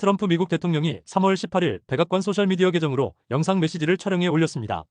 트럼프 미국 대통령이 3월 18일 백악관 소셜미디어 계정으로 영상 메시지를 촬영해 올렸습니다.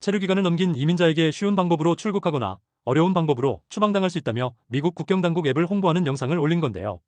체류 기간을 넘긴 이민자에게 쉬운 방법으로 출국하거나 어려운 방법으로 추방당할 수 있다며 미국 국경당국 앱을 홍보하는 영상을 올린 건데요.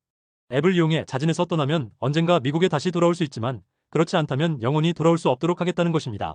앱을 이용해 자진해서 떠나면 언젠가 미국에 다시 돌아올 수 있지만 그렇지 않다면 영원히 돌아올 수 없도록 하겠다는 것입니다.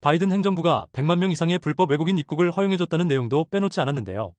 바이든 행정부가 100만 명 이상의 불법 외국인 입국을 허용해줬다는 내용도 빼놓지 않았는데요.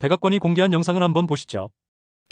백악관이 공개한 영상을 한번 보시죠.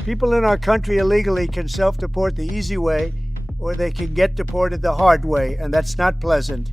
People in our country illegally can self deport the easy way, or they can get deported the hard way, and that's not pleasant.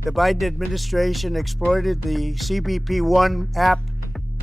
The Biden administration exploited the CBP One app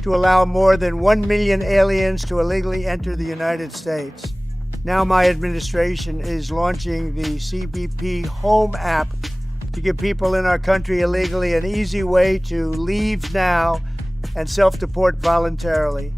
to allow more than 1 million aliens to illegally enter the United States. Now, my administration is launching the CBP Home app to give people in our country illegally an easy way to leave now and self deport voluntarily.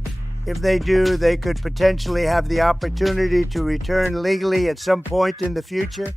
If they do, they could potentially have the opportunity to return legally at some point in the future.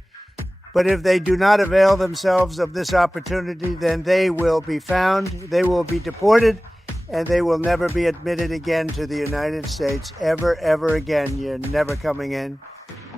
But if they do not avail themselves of this opportunity, then they will be found, they will be deported, and they will never be admitted again to the United States ever, ever again. You're never coming in.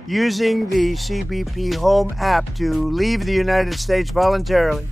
Using the CBP Home app to leave the United States voluntarily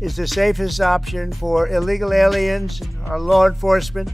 is the safest option for illegal aliens, our law enforcement.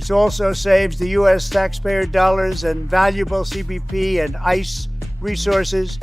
It also saves the U.S. taxpayer dollars and valuable CBP and ICE resources.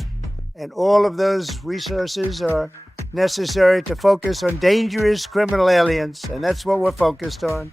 And all of those resources are necessary to focus on dangerous criminal aliens. And that's what we're focused on.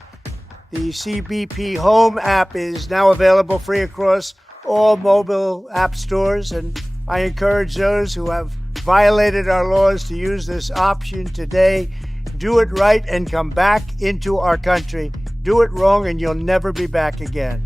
The CBP Home app is now available free across all mobile app stores. And I encourage those who have violated our laws to use this option today. Do it right and come back into our country. Do it wrong and you'll never be back again.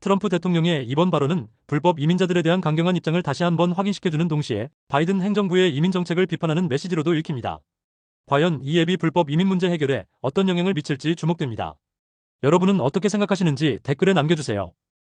트럼프 대통령의 이번 발언은 불법 이민자들에 대한 강경한 입장을 다시 한번 확인시켜주는 동시에 바이든 행정부의 이민 정책을 비판하는 메시지로도 읽힙니다. 과연 이 앱이 불법 이민 문제 해결에 어떤 영향을 미칠지 주목됩니다. 여러분은 어떻게 생각하시는지 댓글에 남겨주세요.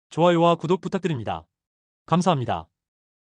좋아요와 구독 부탁드립니다. 감사합니다.